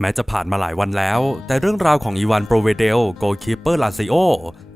แม้จะผ่านมาหลายวันแล้ว แต่เรื่องราวของอีวานโปรเวเดลโกลคีเปอร์ลาซิโอ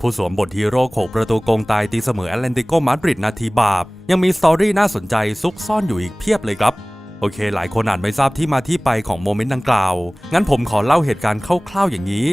ผู้สวมบทฮีโร่โขกประตูโกงตายตีเสมอแอตเลนติโกมาดริดนาทีบาป ยังมีสตอรี่น่าสนใจซุกซ่อนอยู่อีกเพียบเลยครับ โอเค หลายคนอาจไม่ทราบที่มาที่ไปของโมเมนต์ดังกล่าว งั้นผมขอเล่าเหตุการณ์คร่าวๆอย่างนี้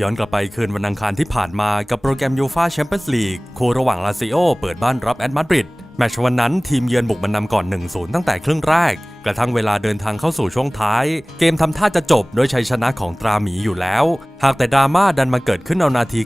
ย้อนกลับไปคืนวันอังคารที่ผ่านมากับโปรแกรมยูฟาแชมเปี้ยนส์ลีกคู่ระหว่างลาซิโอเปิดบ้านรับแอตมาดริด แมตช์วันนั้นทีมเยือนบุกมานำก่อน 1-0 ตั้งแต่ครึ่งแรก กระทั่งเวลาเดินทางเข้าสู่ช่วงท้าย เกมทำท่าจะจบด้วยชัยชนะของตราหมีอยู่แล้ว หากแต่ดราม่าดันมาเกิดขึ้นเอานาที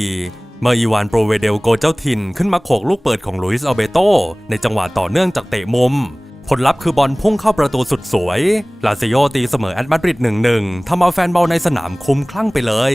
94 เมื่ออีวานโปรเวเดลโกเจ้าถิ่นขึ้นมาโขกลูกเปิดของลุยส์อัลเบโต ในจังหวะต่อเนื่องจากเตะมุม ผลลัพธ์คือบอลพุ่งเข้าประตูสุดสวย ลาซิโอตีเสมอแอตมาดริด1-1ทำเอาแฟนบอลในสนามคุ้มคลั่งไปเลย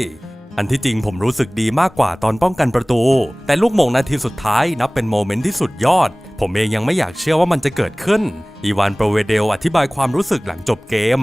อันที่จริงผมรู้สึกดีมากกว่าตอนป้องกันประตู แต่ลูกโมงนาทีสุดท้ายนับเป็นโมเมนต์ที่สุดยอด ผมเองยังไม่อยากเชื่อว่ามันจะเกิดขึ้น อีวานโปรเวเดลอธิบายความรู้สึกหลังจบเกม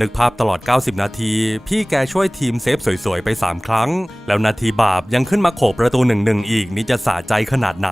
นึกภาพตลอด 90 นาที พี่แกช่วยทีมเซฟสวยๆ ไป 3 ครั้ง แล้วนาทีบาปยังขึ้นมาโขกประตู1-1อีกนี่จะสะใจขนาดไหน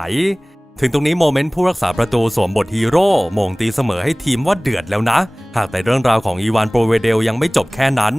ถึงตรงนี้โมเมนต์ผู้รักษาประตูสวมบทฮีโร่มงตีเสมอให้ทีมว่าเดือดแล้วนะ หากแต่เรื่องราวของอีวานโปรเวเดลยังไม่จบแค่นั้น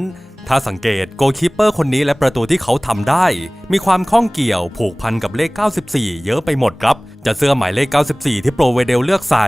ถ้าสังเกตโกลคีปเปอร์คนนี้และประตูที่เขาทำได้ มีความข้องเกี่ยวผูกพันกับเลข 94 เยอะไปหมดครับ จะเสื้อหมายเลข 94 ที่โปรเวเดลเลือกใส่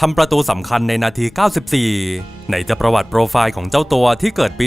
ทำประตูสำคัญในนาที 94 ไหนจะประวัติโปรไฟล์ของเจ้าตัวที่เกิดปี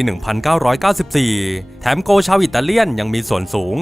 1994 แถมโกชาวอิตาเลียนยังมีส่วนสูง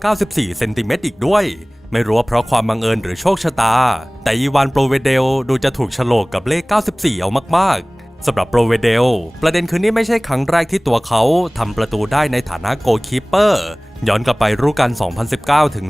194 เซนติเมตรอีกด้วยไม่รู้ว่าเพราะความบังเอิญหรือโชคชะตา แต่อีวานโปรเวเดลดูจะถูกฉลกกับเลข 94 เอามากๆ สำหรับโปรเวเดล ประเด็นคือนี่ไม่ใช่ครั้งแรกที่ตัวเขาทำประตูได้ในฐานะโกลคีปเปอร์ ย้อนกลับไปรูกัน 2019 ถึง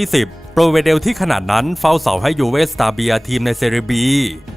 2020 โปรเวเดลที่ขนาดนั้นเฝ้าเสาให้ยูเวสตาเบียทีมในเซเรียบี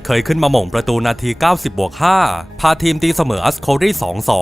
เคยขึ้นมาหม่งประตูนาที 90 บวก 5 พาทีมตีเสมออัสโครี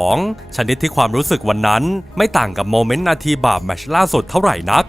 2-2 ชนิดที่ความรู้สึกวันนั้น ไม่ต่างกับโมเมนต์นาทีบาปแมชล่าสุดเท่าไหร่นัก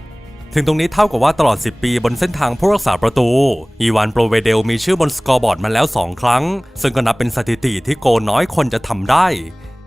ถึงตรงนี้เท่ากับว่าตลอด 10 ปีบนเส้นทางผู้รักษาประตู อีวานโปรเวเดลมีชื่อบนสกอร์บอร์ดมาแล้ว 2 ครั้ง ซึ่งก็นับเป็นสถิติที่โกน้อยคนจะทำได้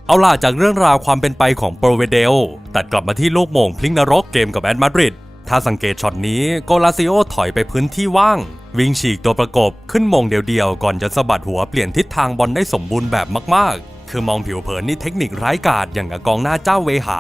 เอาล่ะจากเรื่องราวความเป็นไปของโปรเวเดล ตัดกลับมาที่ลูกโมงพลิงนรกเกมกับแอตมาดริดถ้าสังเกตช็อตนี้โกลาซิโอถอยไปพื้นที่ว่าง วิ่งฉีกตัวประกบขึ้นมงเดียวๆ ก่อนจะสะบัดหัวเปลี่ยนทิศทางบอลได้สมบูรณ์แบบมากๆ คือมองผิวเผินนี่เทคนิคร้ายกาจอย่างกับกองหน้าเจ้าเวหา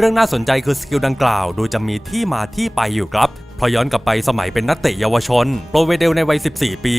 เรื่องน่าสนใจคือสกิลดังกล่าวดูจะมีที่มาที่ไปอยู่ครับพอย้อนกลับไปสมัยเป็นนักเตะเยาวชน โปรเวเดลในวัย 14 ปี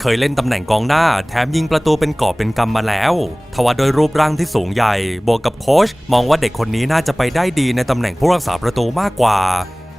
เคยเล่นตำแหน่งกองหน้า แถมยิงประตูเป็นกอบเป็นกำมาแล้ว ทว่าโดยรูปร่างที่สูงใหญ่ บวกกับโค้ชมองว่าเด็กคนนี้น่าจะไปได้ดีในตำแหน่งผู้รักษาประตูมากกว่า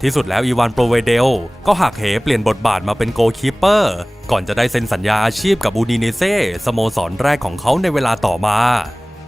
ที่สุดแล้วอีวานโปรเวเดล ก็หักเหเปลี่ยนบทบาทมาเป็นโกลคีเปอร์ ก่อนจะได้เซ็นสัญญาอาชีพกับอูดิเนเซ่สโมสรแรกของเขาในเวลาต่อมา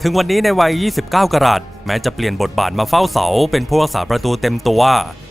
ถึงวันนี้ในวัย 29 กรัตแม้จะเปลี่ยนบทบาทมาเฝ้าเสา เป็นผู้รักษาประตูเต็มตัว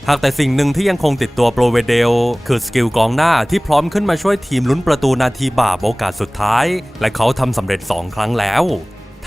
หากแต่สิ่งหนึ่งที่ยังคงติดตัวโปรเวเดล คือสกิลกองหน้าที่พร้อมขึ้นมาช่วยทีมลุ้นประตูนาทีบาปโอกาสสุดท้าย และเขาทำสำเร็จ 2 ครั้งแล้ว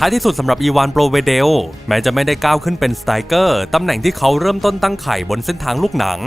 ท้ายที่สุดสำหรับอีวานโปรเวเดลแม้จะไม่ได้ก้าวขึ้นเป็นสไตรเกอร์ตำแหน่งที่เขาเริ่มต้นตั้งไข่บนเส้นทางลูกหนัง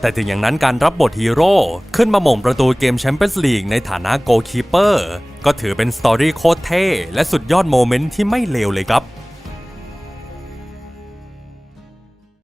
แต่ถึงอย่างนั้นการรับบทฮีโร่ขึ้นมาหม่งประตูเกมแชมเปี้ยนส์ลีกในฐานะโกลคีเปอร์ก็ถือเป็นสตอรี่โคตรเท่และสุดยอดโมเมนต์ที่ไม่เลวเลยครับ